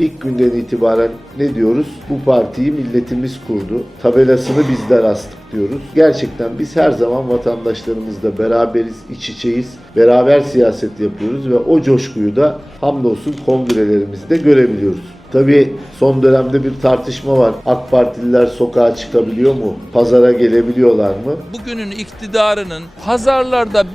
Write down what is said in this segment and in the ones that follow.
ilk günden itibaren ne diyoruz? Bu partiyi milletimiz kurdu. Tabelasını bizler astık diyoruz. Gerçekten biz her zaman vatandaşlarımızla beraberiz, iç içeyiz. Beraber siyaset yapıyoruz ve o coşkuyu da hamdolsun kongrelerimizde görebiliyoruz. Tabii son dönemde bir tartışma var. AK Partililer sokağa çıkabiliyor mu? Pazara gelebiliyorlar mı? Bugünün iktidarının pazarlarda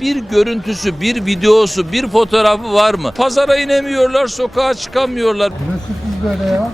bir görüntüsü, bir videosu, bir fotoğrafı var mı? Pazara inemiyorlar, sokağa çıkamıyorlar. Ne sürpriz böyle ya.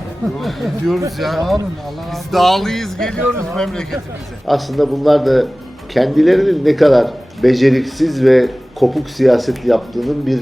Diyoruz ya. Sağ olun. Allah razı Biz dağlıyız geliyoruz memleketimize. Aslında bunlar da kendilerinin ne kadar beceriksiz ve kopuk siyaset yaptığının bir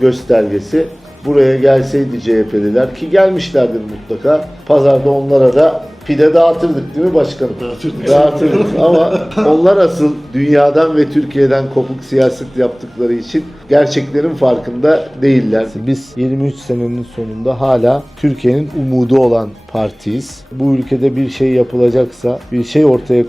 göstergesi. Buraya gelseydi CHP'liler ki gelmişlerdir mutlaka. Pazarda onlara da pide dağıtırdık değil mi başkanım? Dağıtırdık. Dağıtırdık ama onlar asıl dünyadan ve Türkiye'den kopuk siyaset yaptıkları için gerçeklerin farkında değiller. Biz 23 senenin sonunda hala Türkiye'nin umudu olan partiyiz. Bu ülkede bir şey yapılacaksa, bir şey ortaya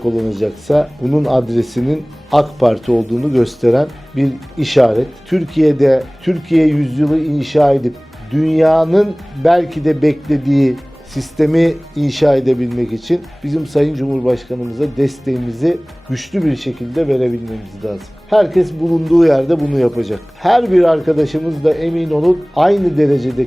konulacaksa bunun adresinin AK Parti olduğunu gösteren bir işaret. Türkiye'de Türkiye yüzyılı inşa edip dünyanın belki de beklediği sistemi inşa edebilmek için bizim Sayın Cumhurbaşkanımıza desteğimizi güçlü bir şekilde verebilmemiz lazım. Herkes bulunduğu yerde bunu yapacak. Her bir arkadaşımız da emin olun aynı derecede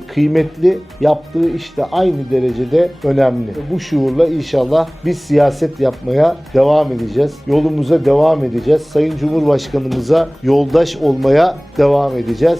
kıymetli, yaptığı işte aynı derecede önemli. Bu şuurla inşallah biz siyaset yapmaya devam edeceğiz. Yolumuza devam edeceğiz. Sayın Cumhurbaşkanımıza yoldaş olmaya devam edeceğiz.